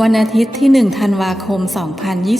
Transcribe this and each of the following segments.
วันอาทิตย์ที่ 1 ธันวาคม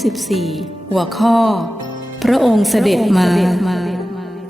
2024 หัวข้อ พระองค์เสด็จมา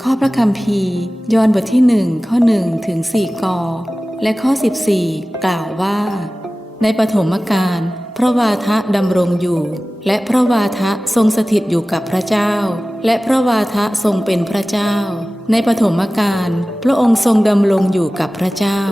ข้อพระคัมภีร์ยอห์นบทที่ 1 ข้อ 1 ถึง 4 ก และข้อ 14 กล่าวว่า ในปฐมกาลพระวาทะดำรงอยู่ และพระวาทะทรงสถิตอยู่กับพระเจ้า และพระวาทะทรงเป็นพระเจ้า ในปฐมกาลพระองค์ทรงดำรงอยู่กับพระเจ้า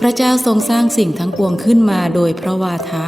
พระเจ้าทรงสร้างสิ่งทั้งปวงขึ้นมาโดยพระวาทะ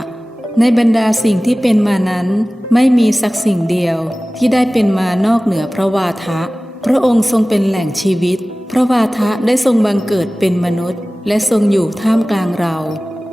ในบรรดาสิ่งที่เป็นมานั้น ไม่มีสักสิ่งเดียวที่ได้เป็นมานอกเหนือพระวาทะ พระองค์ทรงเป็นแหล่งชีวิต พระวาทะได้ทรงบังเกิดเป็นมนุษย์ และทรงอยู่ท่ามกลางเรา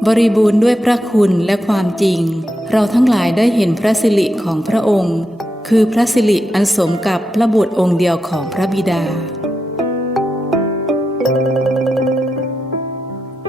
บริบูรณ์ด้วยพระคุณและความจริง เราทั้งหลายได้เห็นพระสิริของพระองค์ คือพระสิริอันสมกับพระบุตรองค์เดียวของพระบิดา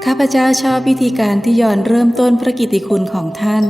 ข้าพเจ้าชอบวิธีการที่ยอนเริ่มต้นพระกิตติคุณของท่าน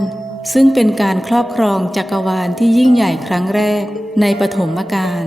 ซึ่งเป็นการครอบครองจักรวาลที่ยิ่งใหญ่ครั้งแรกในปฐมกาล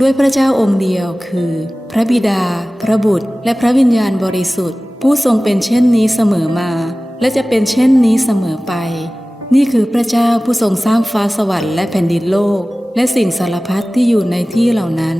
ด้วยพระเจ้าองค์เดียวคือ พระบิดา พระบุตร และพระวิญญาณบริสุทธิ์ ผู้ทรงเป็นเช่นนี้เสมอมา และจะเป็นเช่นนี้เสมอไป นี่คือพระเจ้าผู้ทรงสร้างฟ้าสวรรค์และแผ่นดินโลก และสิ่งสารพัดที่อยู่ในที่เหล่านั้น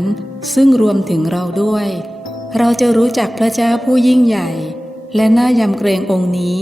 ซึ่งรวมถึงเราด้วย เราจะรู้จักพระเจ้าผู้ยิ่งใหญ่ และน่ายำเกรงองค์นี้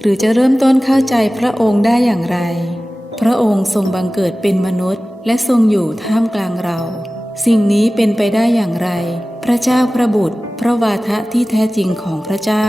หรือจะเริ่มต้นเข้าใจพระองค์ได้อย่างไร พระองค์ทรงบังเกิดเป็นมนุษย์ และทรงอยู่ท่ามกลางเรา สิ่งนี้เป็นไปได้อย่างไร พระเจ้าพระบุตร พระวาทะที่แท้จริงของพระเจ้า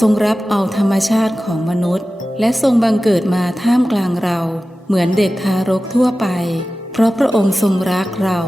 ทรงรับเอาธรรมชาติของมนุษย์ และทรงบังเกิดมาท่ามกลางเรา เหมือนเด็กทารกทั่วไป เพราะพระองค์ทรงรักเรา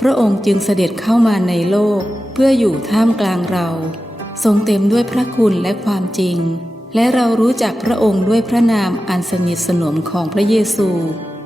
พระองค์จึงเสด็จเข้ามาในโลก เพื่ออยู่ท่ามกลางเรา ทรงเต็มด้วยพระคุณและความจริง และเรารู้จักพระองค์ด้วยพระนามอันสนิทสนมของพระเยซู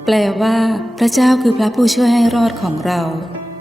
แปลว่า พระเจ้าคือพระผู้ช่วยให้รอดของเรา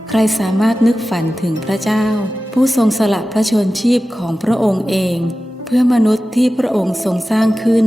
ใครสามารถนึกฝันถึงพระเจ้า ผู้ทรงสละพระชนชีพของพระองค์เอง เพื่อมนุษย์ที่พระองค์ทรงสร้างขึ้น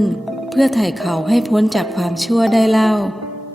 เพื่อไถ่เขาให้พ้นจากความชั่วได้เล่า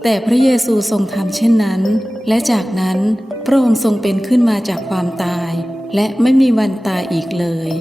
แต่พระเยซูทรงทำเช่นนั้น และจากนั้นพระองค์ทรงเป็นขึ้นมาจากความตาย และไม่มีวันตายอีกเลย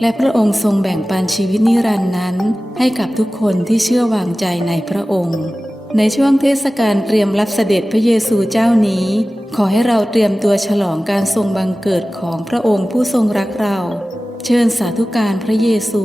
และพระองค์ทรงแบ่งปันชีวิตนิรันดร์นั้น ให้กับทุกคนที่เชื่อวางใจในพระองค์ ในช่วงเทศกาลเตรียมรับเสด็จพระเยซูเจ้านี้ ขอให้เราเตรียมตัวฉลองการทรงบังเกิดของพระองค์ผู้ทรงรักเรา เชิญสาธุการพระเยซู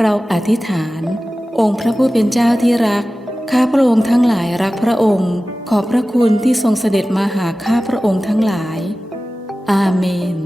เราอธิษฐาน องค์พระผู้เป็นเจ้าที่รัก ข้าพระองค์ทั้งหลายรักพระองค์ ขอบพระคุณที่ทรงเสด็จมาหาข้าพระองค์ทั้งหลาย อาเมน